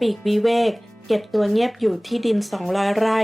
ปีกวิเวก เก็บตัวเงียบอยู่ที่ดิน 200 ไร่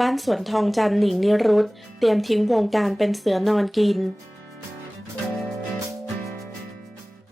บ้านสวนทองจันหนิงนิรุตเตรียมทิ้งวงการเป็นเสือนอนกิน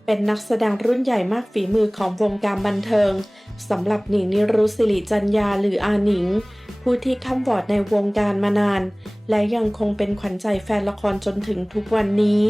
เป็นนักแสดงรุ่นใหญ่มากฝีมือของวงการบันเทิงสำหรับหนิงนิรุตสิริจัญญาหรืออาหนิง ผู้ที่ข้ามวอดในวงการมานาน และยังคงเป็นขวัญใจแฟนละครจนถึงทุกวันนี้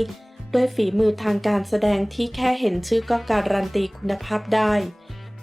ด้วยฝีมือทางการแสดงที่แค่เห็นชื่อก็การันตีคุณภาพได้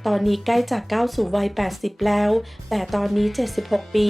ตอนนี้ใกล้จากก้าวสู่วัย 80 แล้ว แต่ตอนนี้ 76 ปี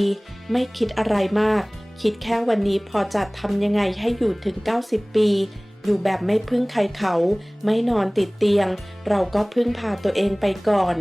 ไม่คิดอะไรมาก คิดแค่วันนี้พอจะทำยังไงให้อยู่ถึง 90 ปี อยู่แบบไม่พึ่งใครเขา ไม่นอนติดเตียง เราก็พึ่งพาตัวเองไปก่อน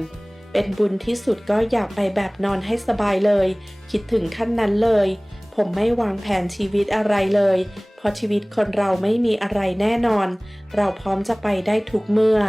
เป็นบุญที่สุดก็อยากไปแบบนอนให้สบายเลย คิดถึงขั้นนั้นเลยผมไม่วางแผนชีวิตอะไรเลย เพราะชีวิตคนเราไม่มีอะไรแน่นอน เราพร้อมจะไปได้ทุกเมื่อ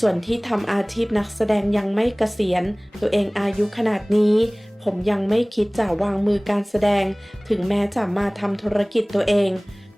ส่วนที่ทำอาชีพนักแสดงยังไม่เกษียณ ตัวเองอายุขนาดนี้ ผมยังไม่คิดจะวางมือการแสดง ถึงแม้จะมาทำธุรกิจตัวเอง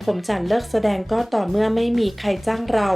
ผมจะเลิกแสดงก็ต่อเมื่อไม่มีใครจ้างเรา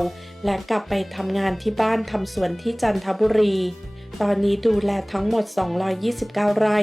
และกลับไปทำงานที่บ้านทำสวนที่จันทบุรีตอนนี้ดูแลทั้งหมด 229 ไร่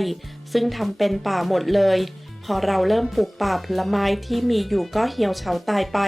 ซึ่งทำเป็นป่าหมดเลย พอเราเริ่มปลูกป่าผลไม้ที่มีอยู่ก็เหี่ยวเฉาตายไป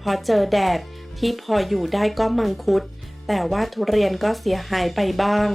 พอเจอแดดที่พออยู่ได้ก็มังคุด แต่ว่าทุเรียนก็เสียหายไปบ้าง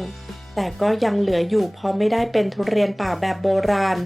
แต่ก็ยังเหลืออยู่เพราะไม่ได้เป็นทุเรียนป่าแบบโบราณ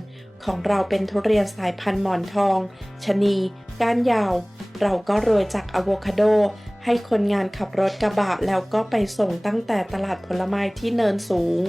ของเราเป็นทุเรียนสายพันธุ์หมอนทองชะนี ก้านยาว เราก็โรยจากอะโวคาโด ให้คนงานขับรถกระบะแล้วก็ไปส่งตั้งแต่ตลาดผลไม้ที่เนินสูง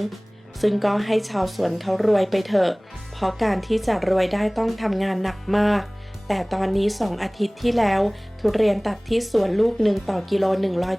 ซึ่งก็ให้ชาวสวนเขารวยไปเถอะ เพราะการที่จะรวยได้ต้องทำงานหนักมาก แต่ตอนนี้ 2 อาทิตย์ที่แล้ว ทุเรียนตัดที่สวนลูกหนึ่งต่อกิโล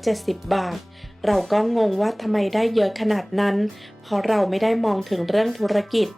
170 บาท เราก็งงว่าทำไมได้เยอะขนาดนั้น เพราะเราไม่ได้มองถึงเรื่องธุรกิจ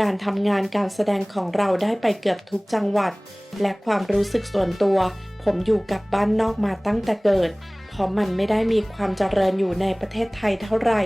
การทำงานการแสดงของเราได้ไปเกือบทุกจังหวัด และความรู้สึกส่วนตัว ผมอยู่กับบ้านนอกมาตั้งแต่เกิด เพราะมันไม่ได้มีความเจริญอยู่ในประเทศไทยเท่าไหร่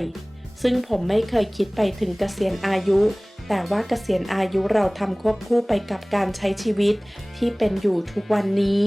ซึ่งผมไม่เคยคิดไปถึงเกษียณอายุ แต่ว่าเกษียณอายุเราทำควบคู่ไปกับการใช้ชีวิตที่เป็นอยู่ทุกวันนี้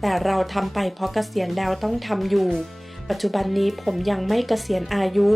แต่เราทำไปเพราะเกษียณแล้วต้องทำอยู่ ปัจจุบันนี้ผมยังไม่เกษียณอายุ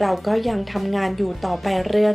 เราก็ยังทำงานอยู่ต่อไป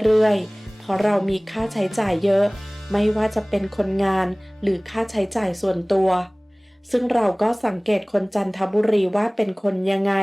เรื่อยๆ เพราะเรามีค่าใช้จ่ายเยอะ ไม่ว่าจะเป็นคนงานหรือค่าใช้จ่ายส่วนตัว ซึ่งเราก็สังเกตคนจันทบุรีว่าเป็นคนยังไง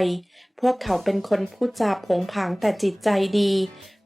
พวกเขาเป็นคนพูดจาผงผางแต่จิตใจดี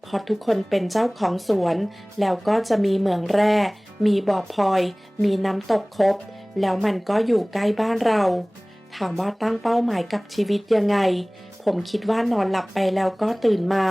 เพราะทุกคนเป็นเจ้าของสวน แล้วก็จะมีเหมืองแร่ มีบ่อพลอย มีน้ำตกครบ แล้วมันก็อยู่ใกล้บ้านเรา ถามว่าตั้งเป้าหมายกับชีวิตยังไง ผมคิดว่านอนหลับไปแล้วก็ตื่นมา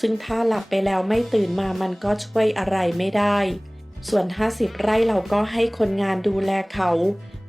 ซึ่งถ้าหลับไปแล้วไม่ตื่นมามันก็ช่วยอะไรไม่ได้ ส่วน 50 ไร่เราก็ให้คนงานดูแลเขา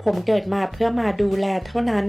ผมเกิดมาเพื่อมาดูแลเท่านั้น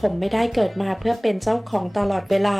ผมไม่ได้เกิดมาเพื่อเป็นเจ้าของตลอดเวลา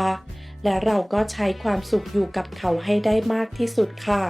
และเราก็ใช้ความสุขอยู่กับเขาให้ได้มากที่สุดค่ะ